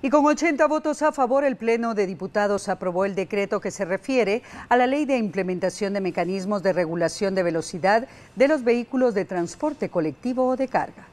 Y con 80 votos a favor, el Pleno de Diputados aprobó el decreto que se refiere a la Ley de Implementación de Mecanismos de Regulación de Velocidad de los Vehículos de Transporte Colectivo o de Carga.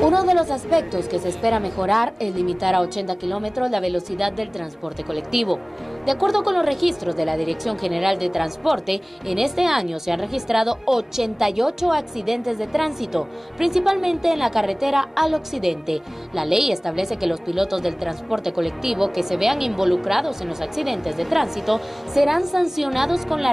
Uno de los aspectos que se espera mejorar es limitar a 80 kilómetros la velocidad del transporte colectivo. De acuerdo con los registros de la Dirección General de Transporte, en este año se han registrado 88 accidentes de tránsito, principalmente en la carretera al occidente. La ley establece que los pilotos del transporte colectivo que se vean involucrados en los accidentes de tránsito serán sancionados con la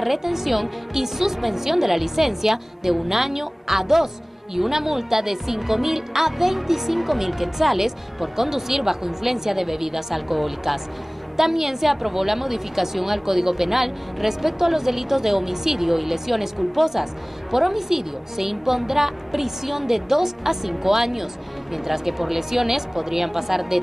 retención y suspensión de la licencia de un año a dos y una multa de 5 mil a 25 mil quetzales por conducir bajo influencia de bebidas alcohólicas. También se aprobó la modificación al Código Penal respecto a los delitos de homicidio y lesiones culposas. Por homicidio se impondrá prisión de 2 a 5 años, mientras que por lesiones podrían pasar de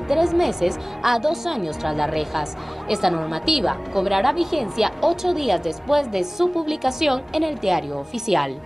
3 meses a 2 años tras las rejas. Esta normativa cobrará vigencia 8 días después de su publicación en el diario oficial.